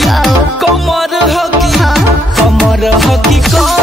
हकी कमर हकी हाँ। कमर हकी कमर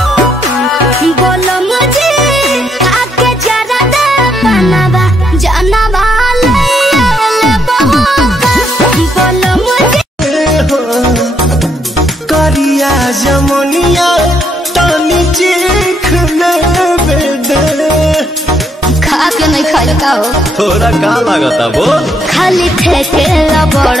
का लागता वो? खाली ठेकेला बड़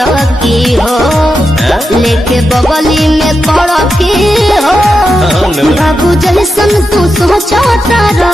हो। लेके बगली में बड़ हो। हाँ, बाबू जैसन तू सोचा तारा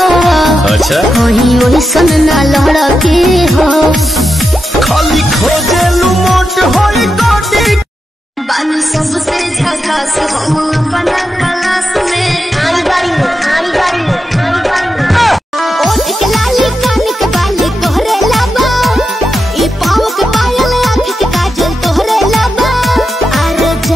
अच्छा। कहीं ओइसन ना लड़ हो। खाली खोजे लू मोट होई गोटी बानू सबसे झकास हम अपना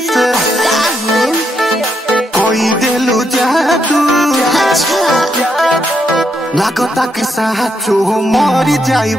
साथ कोई देलू जादू। लागता कि साचो मर जाए।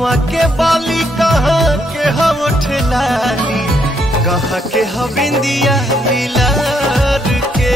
हवा के बाली कहा के हम ठेलानी कहा के हविंदिया मिलार के।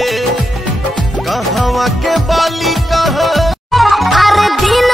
कहा के बाली कहा। अरे दिन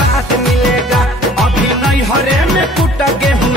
बाद मिलेगा। अभी नहीं हरे में कुट गेहूँ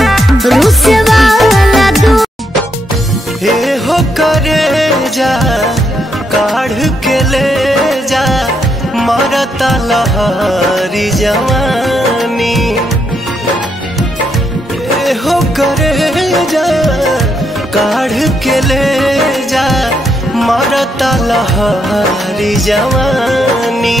लहरी जवानी।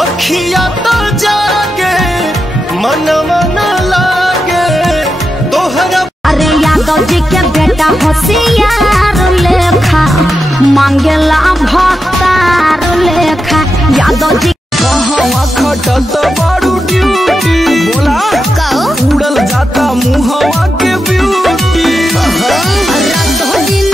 अखिया तो जागे मनवा न लागे तोहरा अरे यादव जी के बेटा होशियार लेखा मांगेला भक्तार लेखा। यादव जी खटत बारू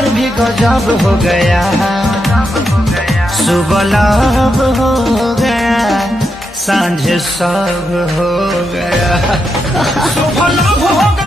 प्यार भी गजब हो गया। सुबह लाभ हो गया साँझ सब हो गया। सुबह लाभ हो गया।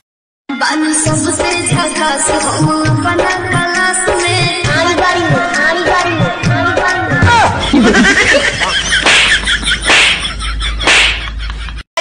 बानी सबसे झकास हम अपना क्लास में। आनी बारी में आनी बारी में आनी बारी।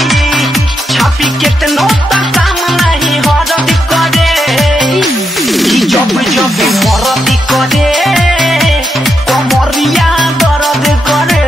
में छापी केतनो ताम जब जब करे कमरिया दर्द करे।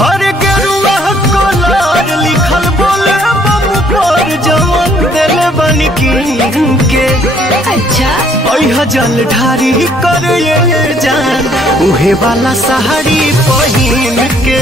हर गेरुआ कलर लिखल बोले बम पर जवन दिल बन के अच्छा। जल ढारी कर ये जान उहे वाला साड़ी पहिन के।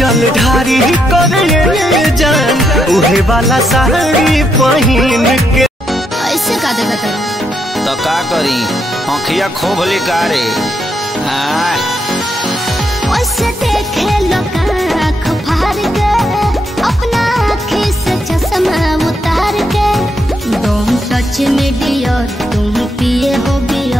जल ढारी कर ये जान उहे वाला साड़ी पहिन के। का देगा तेरा तो का करी? आँखिया खोभली कारे हाँ ओसे देखे लोग आँख फाड़ के अपना आँखी से चश्मा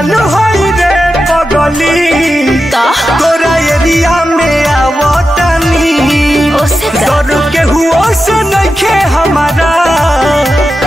अहिरान होई रे पगली तोरा एरिया में आवतनी। डर के हुआ से नइखे हमारा।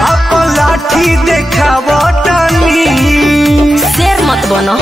अपन लाठी देखावतनी। शेर मत बनो।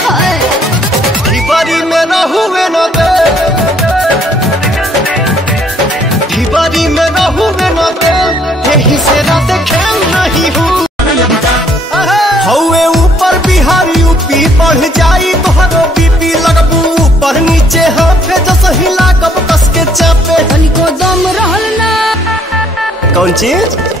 want it?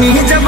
আমি যাব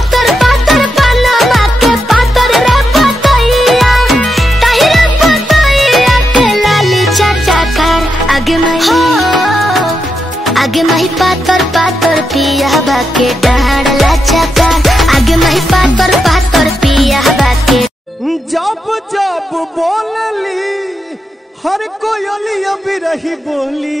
कोयली अभी रही बोली।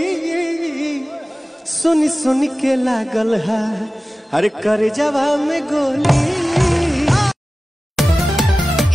सुनी सुनी के लागल है हर कर जवा में गोली।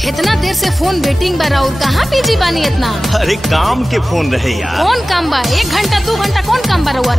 इतना देर से फ़ोन वेटिंग बार और कहाँ बिज़ी बानी इतना? अरे काम के फ़ोन रहे यार। कौन काम बा? एक घंटा दो घंटा कौन काम बार रउआ?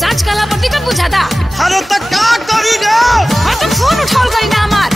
साँच कला पति का पूछा था। अरे तो तक का करी ना हाँ तो फ़ोन उठाओ करी ना हमार।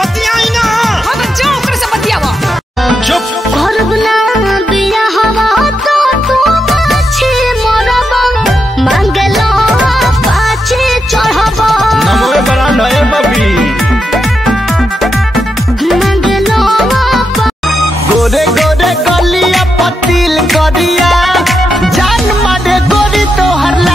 बतियाई ना। हाँ तो जो ओकर से बतियावा चुप। और गुना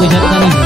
Beda.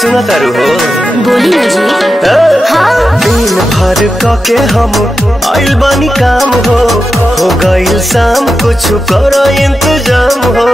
सुना तारू हो। हाँ। बोली के हम हाँ। आइल बानी काम हो हो गइल शाम कुछ करो इंतज़ाम हो।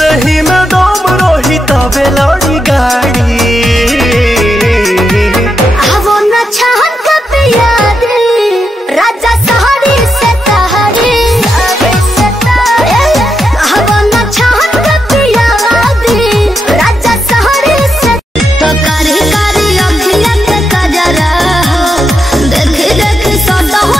दही में दम रोही तबे गाय।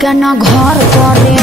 के ना घर करे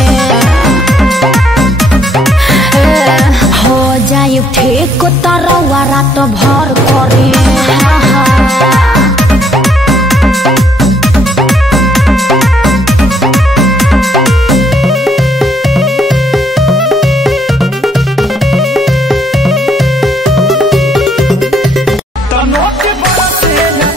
हो जाए ठीक तरवा रात भर करे